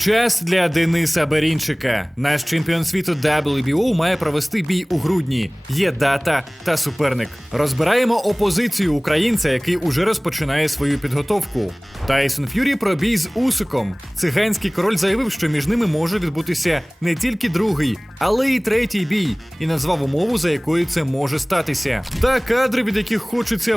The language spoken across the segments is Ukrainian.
Час для Дениса Берінчика. Наш чемпіон світу WBO має провести бій у грудні. Є дата та суперник. Розбираємо опозицію українця, який уже розпочинає свою підготовку. Тайсон Ф'юрі про бій з Усиком. Циганський король заявив, що між ними може відбутися не тільки другий, але й третій бій, і назвав умову, за якою це може статися. Та кадри, від яких хочеться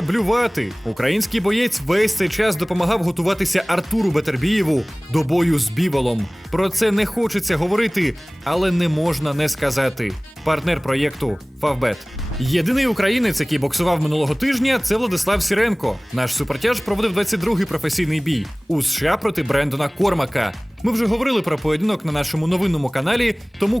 блювати. Український боєць весь цей час допомагав готуватися Артуру Бетербієву до бою з Біволом. Про це не хочеться говорити, але не можна не сказати. Партнер проєкту Фавбет. Єдиний українець, який боксував минулого тижня, це Владислав Сіренко. Наш супертяж проводив 22-й професійний бій у США проти Брендона Кормака. Ми вже говорили про поєдинок на нашому новинному каналі, тому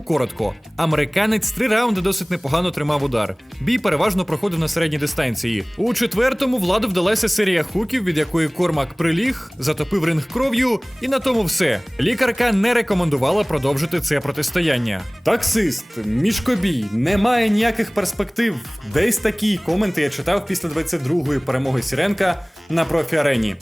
коротко. Американець три раунди досить непогано тримав удар. Бій переважно проходив на середній дистанції. У четвертому владу вдалася серія хуків, від якої Кормак приліг, затопив ринг кров'ю, і на тому все. Лікарка не рекомендувала продовжити це протистояння. Таксист, мішкобій, немає ніяких перспектив. Десь такі коменти я читав після 22-ї перемоги Сіренка на профі-арені.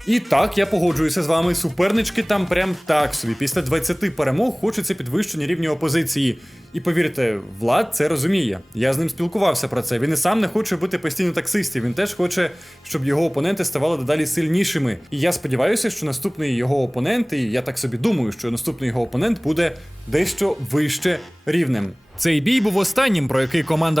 І так, я погоджуюся з вами. Супернички там прям так собі. Після 20 перемог хочеться підвищення рівня опозиції. І повірте, Влад це розуміє. Я з ним спілкувався про це. Він і сам не хоче бути постійно таксистів. Він теж хоче, щоб його опоненти ставали дедалі сильнішими. І я сподіваюся, що наступний його опонент, і я так собі думаю, що наступний його опонент буде дещо вище рівнем. Цей бій був останнім, про який команда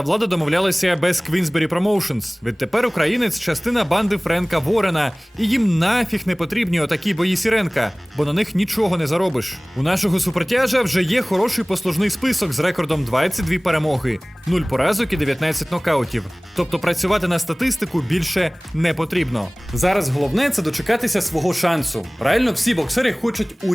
влада домовлялася без Queensberry Promotions. Відтепер українець частина банди Френка Ворена, і їм нафіг не потрібні отакі бої Сіренка, бо на них нічого не заробиш. У нашого супертяжа вже є хороший послужний список з рекордом 22 перемоги, 0 поразок і 19 нокаутів. Тобто працювати на статистику більше не потрібно. Зараз головне це дочекатися свого шансу. Реально всі боксери хочуть у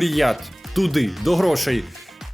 Ріяд, туди, до грошей.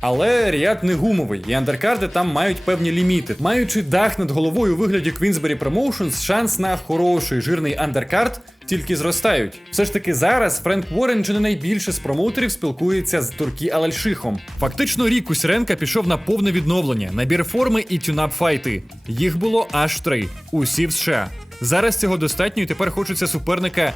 Але Ріад не гумовий, і андеркарди там мають певні ліміти. Маючи дах над головою у вигляді Queensberry Promotions, шанс на хороший жирний андеркард тільки зростають. Все ж таки зараз Френк Уоррен чи не найбільше з промоутерів спілкується з Туркі Алальшихом. Фактично, рік у Сіренка пішов на повне відновлення, набір форми і тюнап файти. Їх було аж три. Усі в США. Зараз цього достатньо, і тепер хочеться суперника,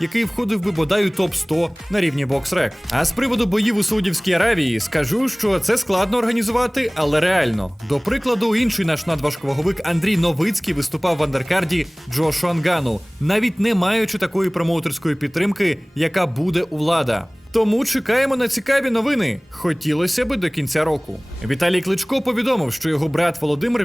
який входив би бодай у топ 100 на рівні боксрек. А з приводу боїв у Саудівській Аравії скажу, що це складно організувати, але реально. До прикладу, інший наш надважковаговик Андрій Новицький виступав в андеркарді Джошу Ангану, навіть не маючи такої промоутерської підтримки, яка буде у влада. Тому чекаємо на цікаві новини. Хотілося би до кінця року. Віталій Кличко повідомив, що його брат Володимир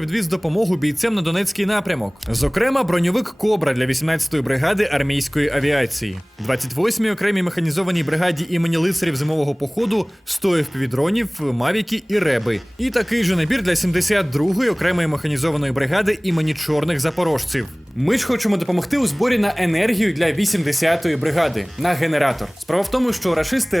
відвіз допомогу бійцям на Донецький напрямок. Зокрема, броньовик Кобра для 18-ї бригади армійської авіації, 28-й окремій механізованій бригаді імені лицарів зимового походу, 100 FPV-дронів, Мавіки і Реби. І такий же набір для 72-ї окремої механізованої бригади імені чорних запорожців. Ми ж хочемо допомогти у зборі на енергію для 80-ї бригади на генератор. Справа в тому, що рашисти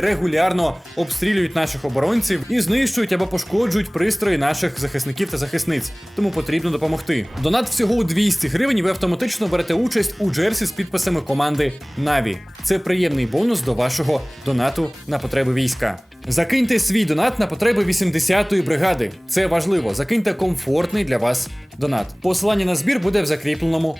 регулярно обстрілюють наших оборонців і знищують або пошкоджують пристрої наших захисників та захисниць. Тому потрібно допомогти. Донат всього у 200 гривень. Ви автоматично берете участь у джерсі з підписами команди Наві. Це приємний бонус до вашого донату на потреби війська. Закиньте свій донат на потреби 80-ї бригади. Це важливо. Закиньте комфортний для вас донат. Посилання на збір буде в закріпленому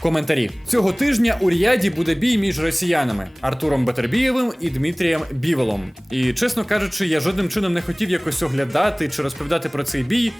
коментарі. Цього тижня у Ріаді буде бій між росіянами Артуром Бетербієвим і Дмитрієм Бівелом. І чесно кажучи, я жодним чином не хотів якось оглядати чи розповідати про цей бій,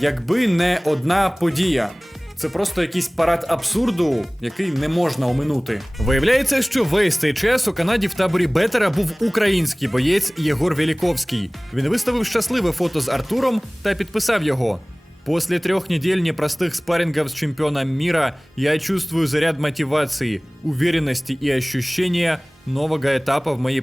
якби не одна подія. Це просто якийсь парад абсурду, який не можна оминути. Виявляється, що весь цей час у Канаді в таборі Бетера був український боєць Єгор Веліковський. Він виставив щасливе фото з Артуром та підписав його. После трех недель непростых спаррингов с чемпионом мира я чувствую заряд мотивации, уверенности и ощущения нового этапа в моей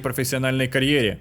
профессиональной карьере.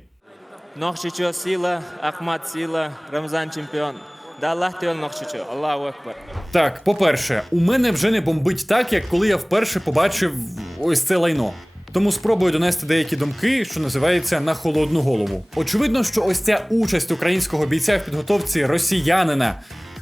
Нохшичо сила, Ахмад сила, Рамзан чемпіон. Да Аллах тел Нохшичо, Аллаху Акбар. Так, по-перше, у мене вже не бомбить так, як коли я вперше побачив ось це лайно. Тому спробую донести деякі думки, що називається на холодну голову. Очевидно, що ось ця участь українського бійця в підготовці росіянина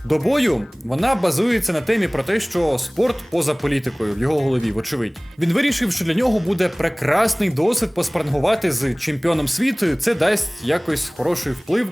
до бою вона базується на темі про те, що спорт поза політикою в його голові, вочевидь. Він вирішив, що для нього буде прекрасний досвід поспарнгувати з чемпіоном світу. і Це дасть якось хороший вплив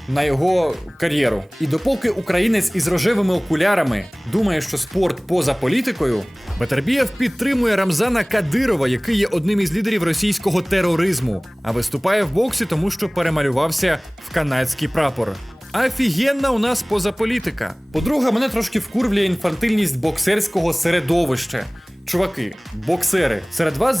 на його кар'єру. І допоки українець із рожевими окулярами думає, що спорт поза політикою, Батербієв підтримує Рамзана Кадирова, який є одним із лідерів російського тероризму, а виступає в боксі, тому що перемалювався в канадський прапор. Офігенна у нас позаполітика. По-друге, мене трошки вкурвлює інфантильність боксерського середовища. Чуваки, боксери, серед вас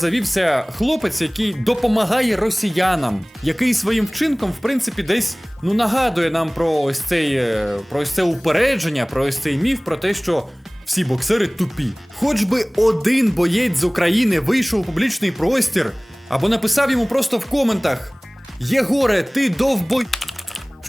завівся хлопець, який допомагає росіянам, який своїм вчинком, в принципі, десь ну нагадує нам про ось цей е, про ось це упередження, про ось цей міф, про те, що всі боксери тупі. Хоч би один боєць з України вийшов у публічний простір або написав йому просто в коментах: Єгоре, ти довбой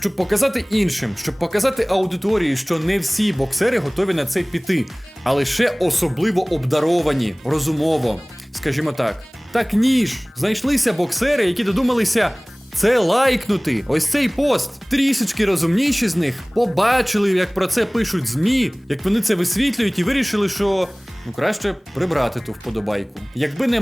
щоб показати іншим, щоб показати аудиторії, що не всі боксери готові на це піти, а лише особливо обдаровані, розумово, скажімо так. Так ні ж, знайшлися боксери, які додумалися це лайкнути. Ось цей пост. Трішечки розумніші з них побачили, як про це пишуть ЗМІ, як вони це висвітлюють, і вирішили, що ну краще прибрати ту вподобайку. Якби не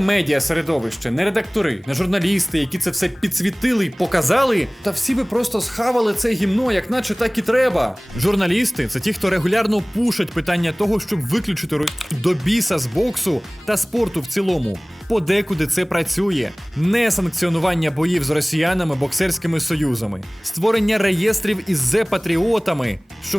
медіа середовище, не редактори, не журналісти, які це все підсвітили і показали, та всі би просто схавали це гімно, як наче так і треба. Журналісти це ті, хто регулярно пушать питання того, щоб виключити Росію до біса з боксу та спорту в цілому. Подекуди це працює. Не санкціонування боїв з росіянами боксерськими союзами, створення реєстрів із зе-патріотами, що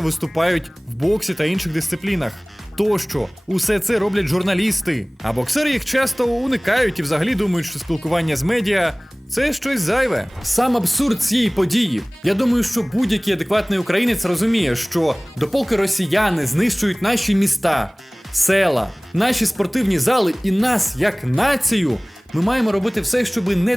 виступають в боксі та інших дисциплінах. Тощо, усе це роблять журналісти. А боксери їх часто уникають і взагалі думають, що спілкування з медіа це щось зайве. Сам абсурд цієї події. Я думаю, що будь-який адекватний українець розуміє, що допоки росіяни знищують наші міста, села, наші спортивні зали і нас як націю, ми маємо робити все, щоб не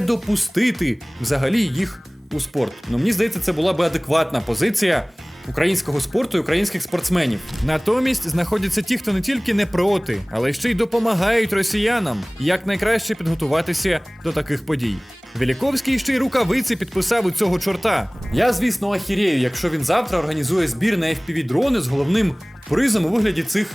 допустити взагалі їх у спорт. Ну мені здається, це була би адекватна позиція. Українського спорту і українських спортсменів натомість знаходяться ті, хто не тільки не проти, але ще й допомагають росіянам як найкраще підготуватися до таких подій. Веліковський ще й рукавиці підписав у цього чорта. Я, звісно, ахірею, якщо він завтра організує збір на fpv дрони з головним призом у вигляді цих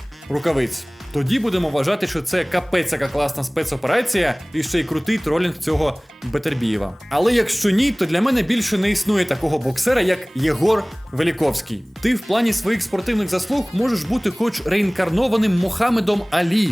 рукавиць. Тоді будемо вважати, що це капець яка класна спецоперація і ще й крутий тролінг цього Бетербієва. Але якщо ні, то для мене більше не існує такого боксера, як Єгор Веліковський. Ти в плані своїх спортивних заслуг можеш бути хоч реінкарнованим Мохамедом Алі.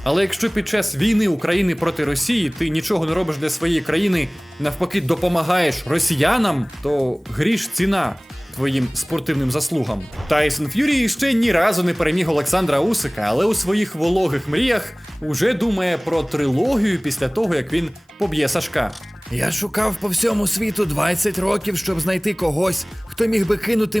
Але якщо під час війни України проти Росії ти нічого не робиш для своєї країни, навпаки, допомагаєш росіянам, то гріш ціна твоїм спортивним заслугам. Тайсон Ф'юрі ще ні разу не переміг Олександра Усика, але у своїх вологих мріях уже думає про трилогію після того, як він поб'є Сашка. Я шукав по всьому світу 20 років, щоб знайти когось, хто міг би кинути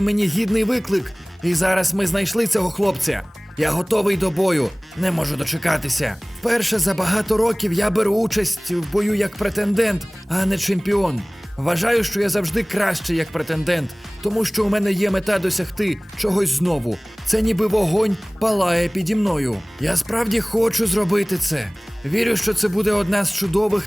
мені гідний виклик. І зараз ми знайшли цього хлопця. Я готовий до бою, не можу дочекатися. Вперше за багато років я беру участь в бою як претендент, а не чемпіон. Вважаю, що я завжди краще як претендент, тому що у мене є мета досягти чогось знову. Це ніби вогонь палає піді мною. Я справді хочу зробити це. Вірю, що це буде одна з чудових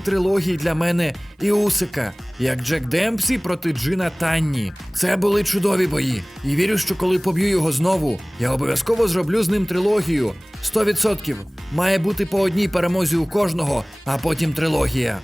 трилогій для мене і Усика, як Джек Демпсі проти Джина Танні. Це були чудові бої. І вірю, що коли поб'ю його знову, я обов'язково зроблю з ним трилогію. 100%. Має бути по одній перемозі у кожного, а потім трилогія.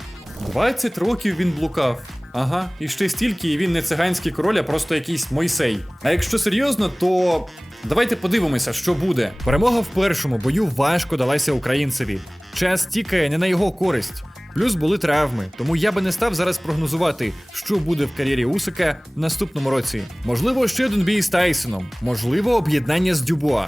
20 років він блукав. Ага, і ще стільки, і він не циганський король, а просто якийсь Мойсей. А якщо серйозно, то давайте подивимося, що буде. Перемога в першому бою важко далася українцеві. Час тікає не на його користь. Плюс були травми, тому я би не став зараз прогнозувати, що буде в кар'єрі Усика в наступному році. Можливо, ще один бій з Тайсоном, можливо, об'єднання з Дюбуа,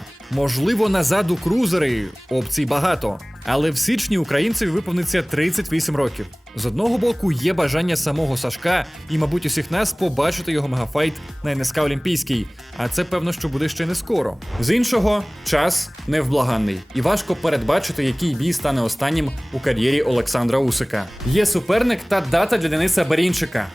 можливо, назад у крузери. Опцій багато. Але в січні українцеві виповниться 38 років. З одного боку, є бажання самого Сашка і, мабуть, усіх нас побачити його мегафайт на НСК Олімпійський. А це певно, що буде ще не скоро. З іншого, час невблаганний, і важко передбачити, який бій стане останнім у кар'єрі Олександра Усика. Є суперник та дата для Дениса Барінчика.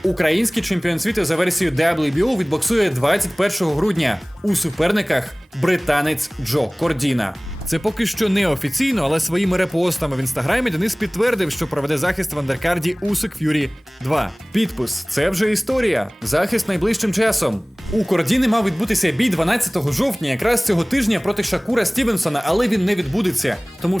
Український чемпіон світу за версією WBO відбоксує 21 грудня. У суперниках британець Джо Кордіна. Це поки що не офіційно, але своїми репостами в інстаграмі Денис підтвердив, що проведе захист в андеркарді Усик Ф'юрі 2. Підпис це вже історія. Захист найближчим часом. У Кордіни мав відбутися бій 12 жовтня, якраз цього тижня проти Шакура Стівенсона, але він не відбудеться, тому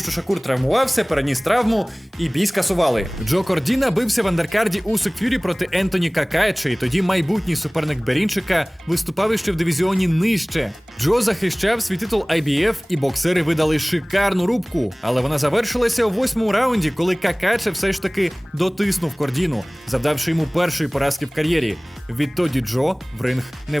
що Шакур травмувався, переніс травму і бій скасували. Джо Кордіна бився в андеркарді Усик Ф'юрі проти Ентоні Какаеча, і тоді майбутній суперник Берінчика виступав іще в дивізіоні нижче. Джо захищав свій титул IBF, і боксери видали шикарну рубку, але вона завершилася у восьмому раунді, коли Какаче все ж таки дотиснув Кордіну, завдавши йому першої поразки в кар'єрі. Відтоді Джо в ринг не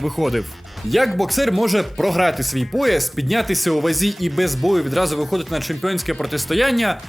виходив. Як боксер може програти свій пояс, піднятися у вазі і без бою відразу виходити на чемпіонське протистояння?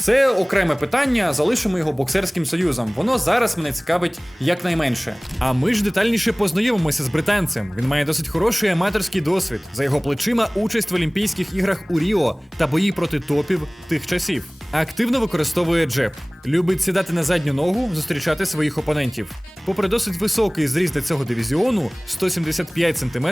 Це окреме питання, залишимо його боксерським союзом. Воно зараз мене цікавить якнайменше. А ми ж детальніше познайомимося з британцем. Він має досить хороший аматорський досвід. За його плечима участь в Олімпійських іграх у Ріо та бої проти топів тих часів. Активно використовує джеб, любить сідати на задню ногу, зустрічати своїх опонентів. Попри досить високий зріст для цього дивізіону 175 см,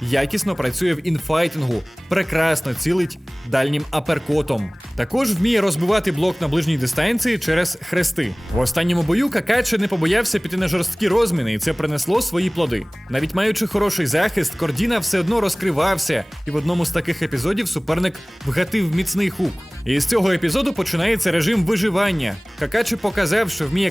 якісно працює в інфайтингу, прекрасно цілить дальнім аперкотом. Також вміє розбивати блок на ближній дистанції через хрести. В останньому бою Какаче не побоявся піти на жорсткі розміни, і це принесло свої плоди. Навіть маючи хороший захист, Кордіна все одно розкривався, і в одному з таких епізодів суперник вгатив міцний хук. І з цього епізоду починається режим виживання. Какаче показав, що вміє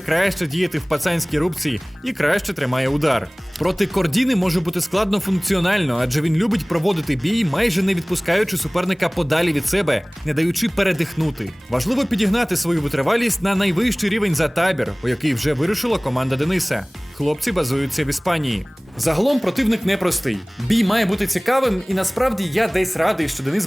краще діяти в пацанській рубці і краще тримає удар. Проти Кордіни може бути складно функціонально, адже він любить проводити бій, майже не відпускаючи суперника подалі від себе, не даючи передихнути. Важливо підігнати свою витривалість на найвищий рівень за табір, у який вже вирушила команда Дениса. Хлопці базуються в Іспанії. Загалом противник непростий. Бій має бути цікавим, і насправді я десь радий, що Денис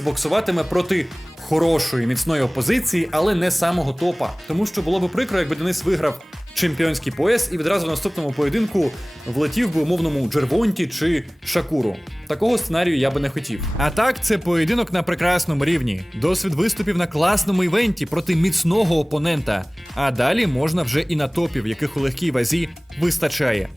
боксуватиме проти хорошої міцної опозиції, але не самого топа. Тому що було би прикро, якби Денис виграв чемпіонський пояс і відразу в наступному поєдинку влетів би умовному Джервонті чи Шакуру. Такого сценарію я би не хотів. А так, це поєдинок на прекрасному рівні. Досвід виступів на класному івенті проти міцного опонента. А далі можна вже і на топів, яких у легкій вазі вистачає.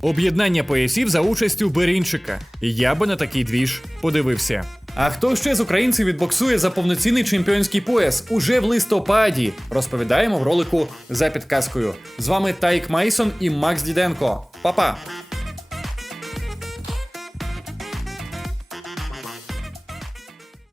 Об'єднання поясів за участю Берінчика. Я би на такий двіж подивився. А хто ще з українців відбоксує за повноцінний чемпіонський пояс уже в листопаді? Розповідаємо в ролику за підказкою. З вами Тайк Майсон і Макс Діденко. Па-па!